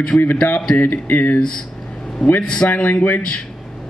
which we've adopted is with sign language,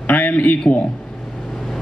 I am equal.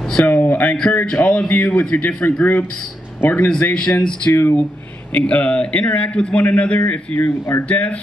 So I encourage all of you with your different groups, organizations to uh, interact with one another. If you are deaf,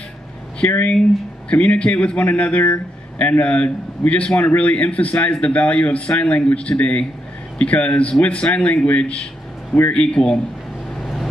hearing, communicate with one another, and uh, we just want to really emphasize the value of sign language today because with sign language, we're equal.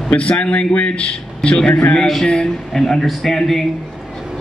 With sign language, children information and understanding.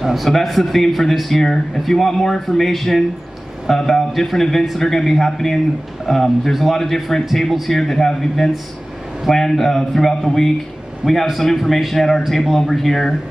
Uh, so that's the theme for this year. If you want more information about different events that are going to be happening, um, there's a lot of different tables here that have events planned uh, throughout the week. We have some information at our table over here.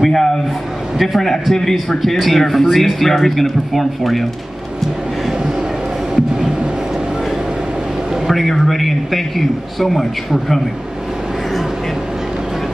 We have different activities for kids that are free. CSDR is going to perform for you. Good morning, everybody, and thank you so much for coming.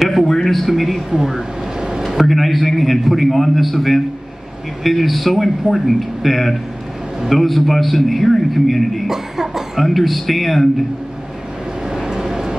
Deaf Awareness Committee for organizing and putting on this event. It is so important that those of us in the hearing community understand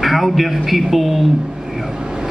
how deaf people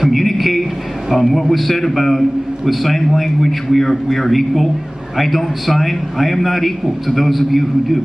communicate. Um, what was said about with sign language, we are we are equal. I don't sign. I am not equal to those of you who do.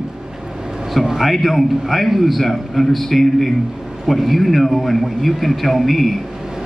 So I don't. I lose out understanding what you know and what you can tell me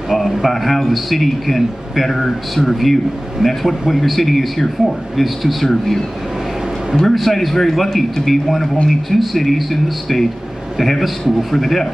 uh, about how the city can better serve you. And that's what, what your city is here for, is to serve you. And Riverside is very lucky to be one of only two cities in the state to have a school for the deaf.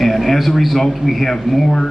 And as a result, we have more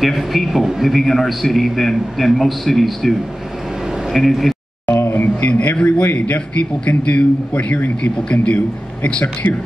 deaf people living in our city than, than most cities do. And it, it um, in every way, deaf people can do what hearing people can do, except here.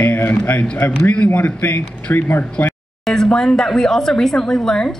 And I, I really want to thank Trademark Plan is one that we also recently learned,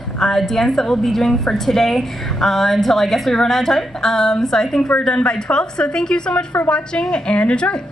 dance that we'll be doing for today uh, until I guess we run out of time. Um, so I think we're done by 12. So thank you so much for watching and enjoy.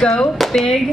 Go big,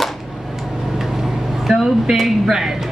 go big red.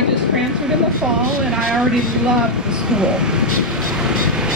I just transferred in the fall and I already love the school.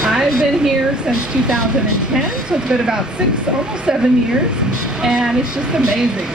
I've been here since 2010, it's about six, almost seven years, and it's just amazing.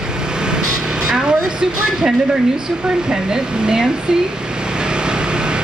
Our superintendent, our new superintendent, Nancy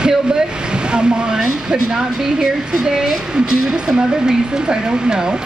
Hlibok Amann, could not be here today due to some other reasons I don't know.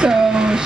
So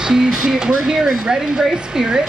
she's here, we're here in red and gray spirit,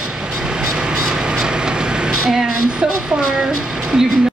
and so far, you've no.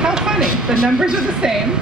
How funny. The numbers are the same.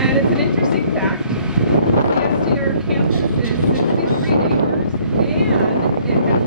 And it's an interesting fact. The SDR campus is 63 acres, and it has,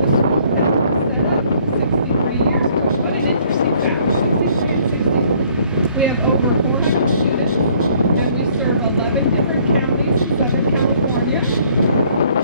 the school has been set up 63 years ago. What an interesting fact. 63 and 63. We have over 400 students, and we serve 11 different counties in Southern California.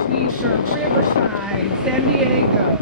We serve Riverside, San Diego,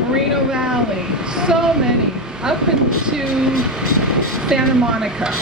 Moreno Valley, so many, up into Santa Monica.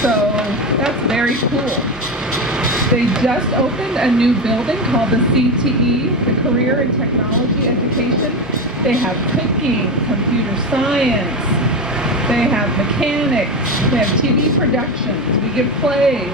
So that's very cool. They just opened a new building called the CTE, the Career and Technology Education. They have cooking, computer science, they have mechanics, they have TV productions, we give plays.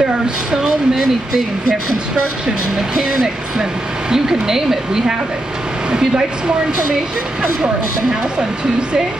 There are so many things. We have construction and mechanics and you can name it, we have it. If you'd like some more information, come to our open house on Tuesday,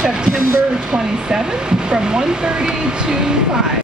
September 27th from 1.30 to 5.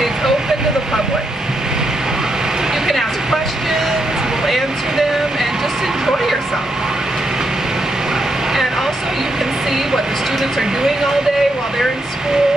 It's open to the public. You can ask questions, we'll answer them, and just enjoy yourself. And also you can see what the students are doing all day while they're in school.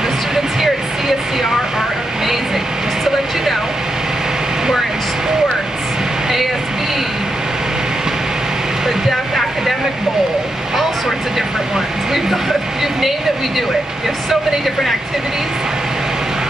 The students here at CSDR are amazing. Just to let you know, we're in sports, ASB, the Deaf Academic Bowl, all sorts of different ones. We've got, you've named it, we do it. We have so many different activities.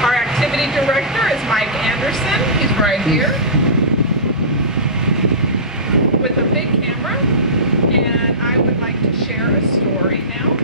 Our activity director is Mike Anderson. He's right here with a big camera. And I would like to share a story now.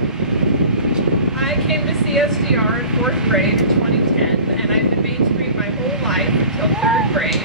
I came to CSDR in fourth grade in 2010, and I've been Main Street my whole life until third grade.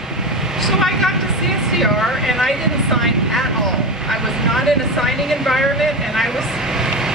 So I got to CSDR and I didn't sign at all. I was not in a signing environment and I was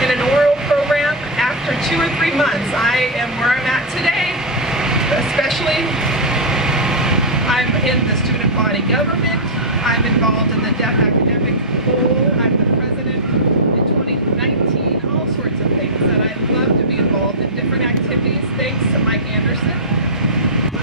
in an oral program. After two or three months, I am where I'm at today, especially I'm in the student body government. I'm involved in the Deaf Academic Bowl. I'm the president in 2019. All sorts of things that I love to be involved in different activities thanks to Mike Anderson.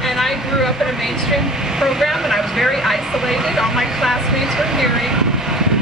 And I grew up in a mainstream program and I was very isolated. All my classmates were hearing.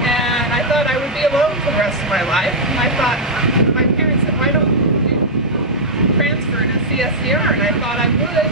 And I thought I would be alone for the rest of my life. And I thought, my parents said, why don't you transfer to CSDR? And I thought I would.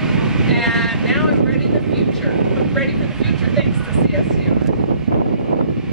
And now I'm ready the future. I'm ready for the future thanks to CSDR.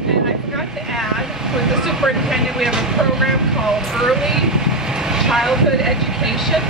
And I forgot to add, with the superintendent, we have a program called Early Childhood Education.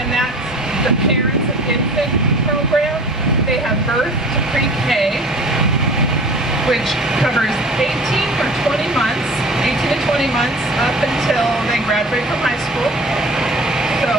And that's the Parents of Infant program. They have birth to pre-K, which covers 18 or 20 months, 18 to 20 months up until they graduate from high school. So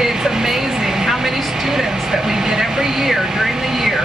it's amazing how many students that we get every year during the year.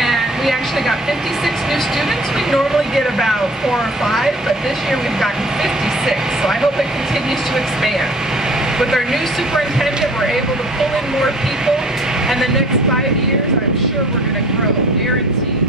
And we actually got 56 new students. We normally get about four or five, but this year we've gotten 56. So I hope it continues to expand. With our new superintendent, we're able to pull in more people. And the next five years, I'm sure we're going to grow, guaranteed.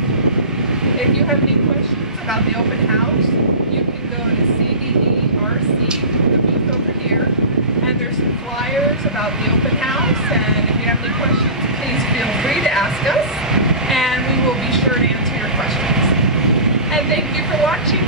If you have any questions about the open house, you can go to CSDR, the booth over here. And there's some flyers about the open house. And if you have any questions, please feel free to ask us. And we will be sure to answer your questions. And thank you for watching.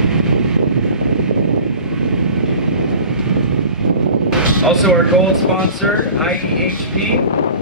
Also our gold sponsor, IEHP.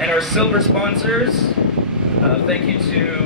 And our silver sponsors, uh, thank you to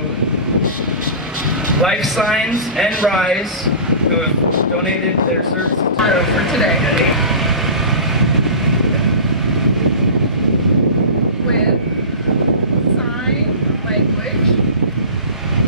Life Signs and Rise, who have donated their services for today. With sign language,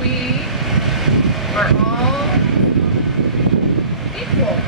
we are all equal.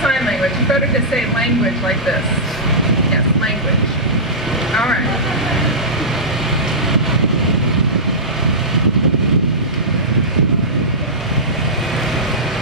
Sign language. You better just say language like this. Yes, language. All right.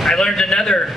I learned another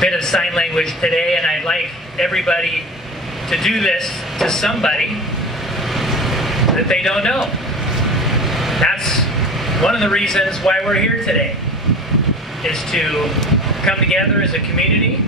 bit of sign language today, and I'd like everybody to do this to somebody that they don't know. That's one of the reasons why we're here today, is to come together as a community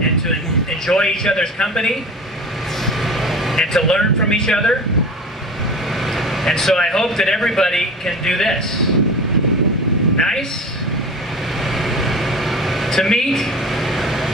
and to enjoy each other's company and to learn from each other. And so I hope that everybody can do this. Nice? to meet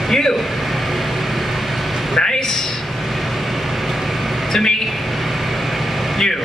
you. Nice to meet you.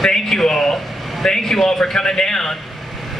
Thank you all. Thank you all for coming down.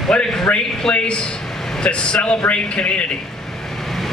What a great place to celebrate community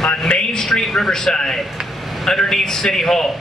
on Main Street, Riverside, underneath City Hall.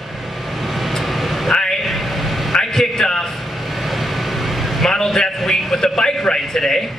I I kicked off Model Deaf Week with a bike ride today.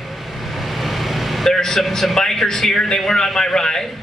There's some, some bikers here. They weren't on my ride.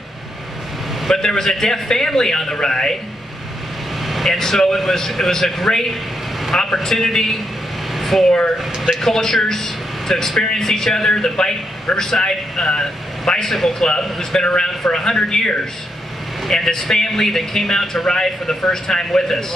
But there was a deaf family on the ride. And so it was, it was a great opportunity for the cultures to experience each other. The Bike Riverside uh, Bicycle Club, who's been around for 100 years, and this family that came out to ride for the first time with us.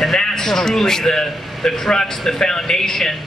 And that's truly the, the crux, the foundation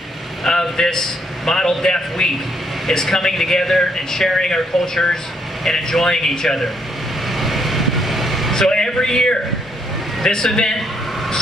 of this Model Deaf Week is coming together and sharing our cultures and enjoying each other. So every year, this event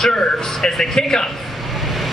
serves as the kickoff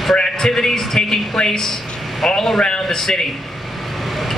for activities taking place all around the city,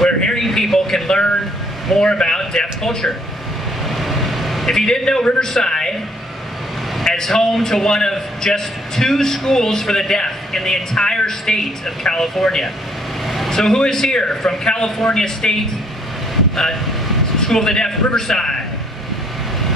where hearing people can learn more about deaf culture. If you didn't know Riverside as home to one of just two schools for the deaf in the entire state of California. So who is here from California State uh, School of the Deaf, Riverside?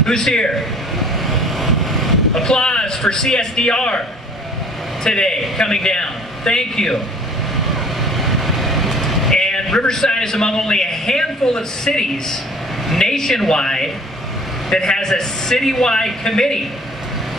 Who's here? Applause for CSDR today coming down. Thank you. Riverside is among only a handful of cities nationwide that has a citywide committee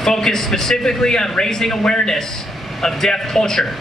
focused specifically on raising awareness of deaf culture.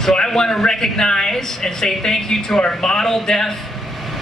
So I want to recognize and say thank you to our Model Deaf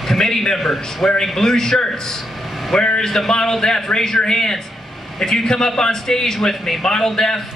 committee members wearing blue shirts. Where is the Model Deaf? Raise your hands. If you come up on stage with me, Model Deaf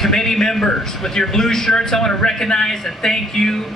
committee members with your blue shirts, I want to recognize and thank you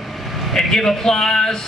and give applause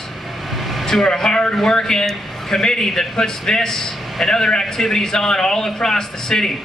to our hard-working committee that puts this and other activities on all across the city.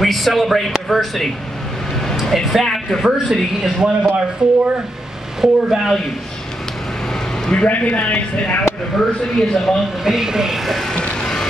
We celebrate diversity. In fact, diversity is one of our four core values. We recognize that our diversity is among the many things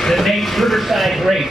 that makes Riverside great.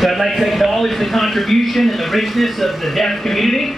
So I'd like to acknowledge the contribution and the richness of the deaf community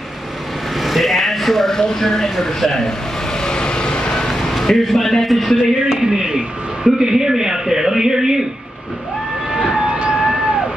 to our culture in Riverside. Here's my message to the hearing community. Who can hear me out there? Let me hear you.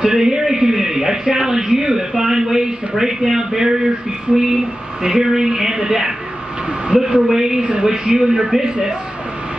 To the hearing community, I challenge you to find ways to break down barriers between the hearing and the deaf. Look for ways in which you and your business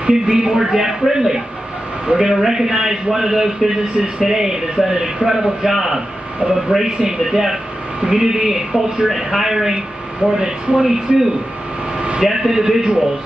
can be more deaf friendly. We're going to recognize one of those businesses today that's done an incredible job of embracing the deaf community and culture and hiring more than 22 deaf individuals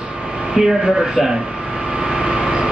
here in Riverside.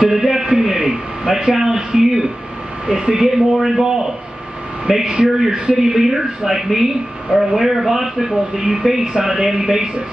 To the deaf community, my challenge to you is to get more involved. Make sure your city leaders, like me, are aware of obstacles that you face on a daily basis.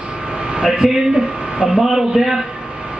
Attend a model deaf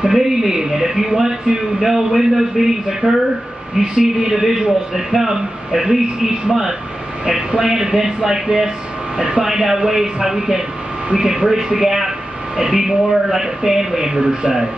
committee meeting, and if you want to know when those meetings occur, you see the individuals that come at least each month and plan events like this and find out ways how we can we can bridge the gap and be more like a family in Riverside.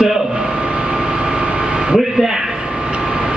So, with that,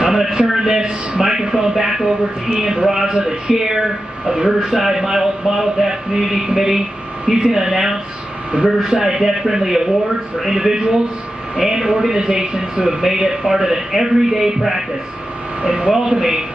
I'm going to turn this microphone back over to Ian Barraza, the chair of the Riverside Model, Model Deaf Community Committee. He's going to announce the Riverside Deaf Friendly Awards for individuals and organizations who have made it part of an everyday practice in welcoming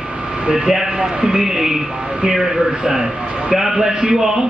the deaf community here in Riverside. God bless you all,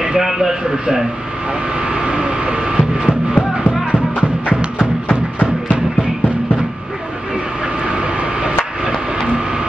and God bless Riverside.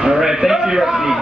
All right, thank you, Rusty.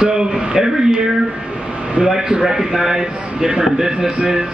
So every year, we like to recognize different businesses,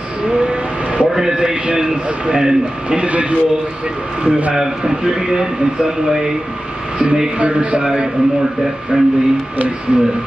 organizations, and individuals who have contributed in some way to make Riverside a more deaf-friendly place to live.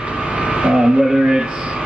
Um, whether it's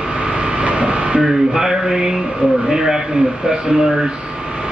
through hiring or interacting with customers,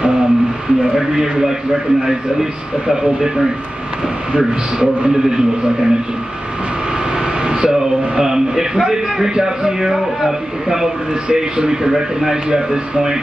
um, you know, every year we like to recognize at least a couple different groups or individuals, like I mentioned. So, um, if we did reach out to you, uh, if you could come over to the stage so we could recognize you at this point.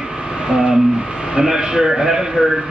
Um, I'm not sure, I haven't heard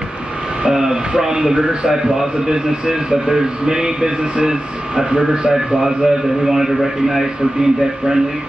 uh, from the Riverside Plaza businesses, but there's many businesses at Riverside Plaza that we wanted to recognize for being deaf friendly.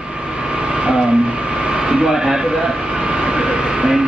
Um, did you want to add to that? Name?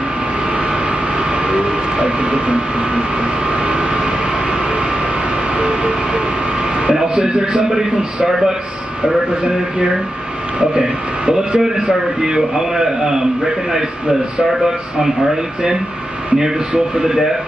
Like the different And also, is there somebody from Starbucks, a representative here? Okay, well let's go ahead and start with you. I want to um, recognize the Starbucks on Arlington, near the School for the Deaf.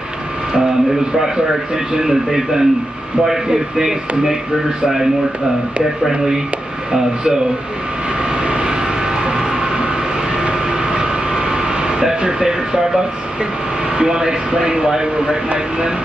Um, it was brought to our attention that they've done quite a few things to make Riverside more uh, deaf-friendly. Uh, so, that's your favorite Starbucks? Do you want to explain why we're recognizing them?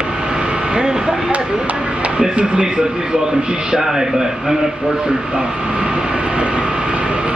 This is Lisa. Please welcome. She's shy, but I'm going to force her to talk.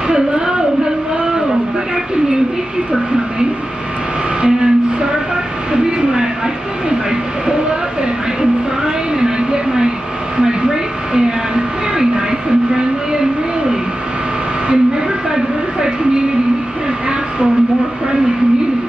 Hello, hello. Good afternoon. Thank you for coming. And Starbucks, the reason why I like them is I pull up and I can sign and I get my my drink and it's very nice and friendly and really in Riverside, the Riverside community, a more friendly community.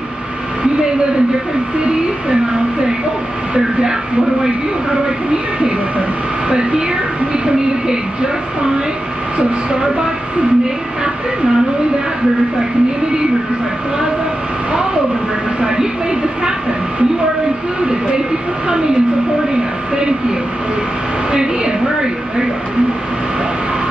You may live in different cities and I'll say, oh, they're deaf. What do I do? How do I communicate with them? But here we communicate just fine. So Starbucks has made it happen. Not only that, Riverside Community, Riverside Plaza, all over Riverside. You've made this happen. You are included. Thank you for coming and supporting us. Thank you. And Ian, where are you? There you are.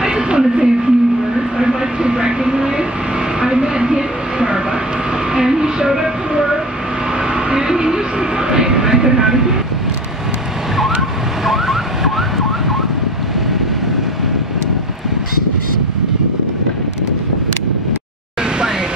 I just want to say a few words. I'd like to recognize I met him at Starbucks, and he showed up to work, and he knew some sign. And I said, how did you? playing.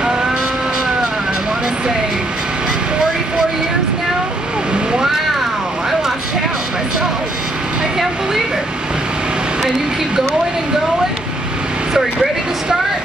Uh, I want to say 44 years now. Wow, I lost count myself. I can't believe it. And you keep going and going. So are you ready to start?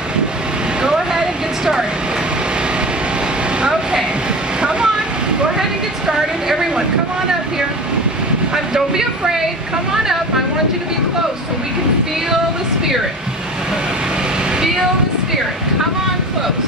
Go ahead and get started. Okay, come on. Go ahead and get started. Everyone, come on up here. Uh, don't be afraid. Come on up. I want you to be close so we can feel the spirit. Feel the spirit. Come on close.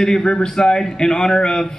City of Riverside, in honor of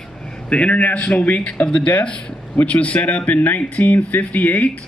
the International Week of the Deaf, which was set up in 1958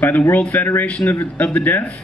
by the World Federation of, of the Deaf,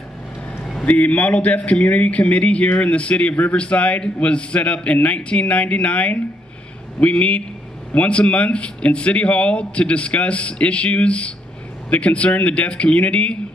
the Model Deaf Community Committee here in the city of Riverside was set up in 1999. We meet once a month in City Hall to discuss issues that concern the deaf community,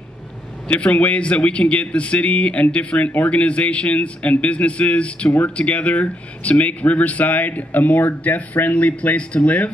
different ways that we can get the city and different organizations and businesses to work together to make Riverside a more deaf friendly place to live.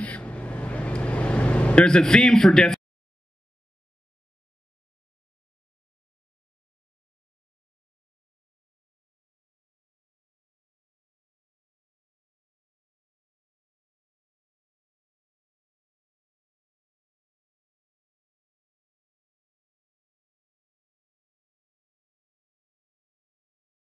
There's a theme for deaf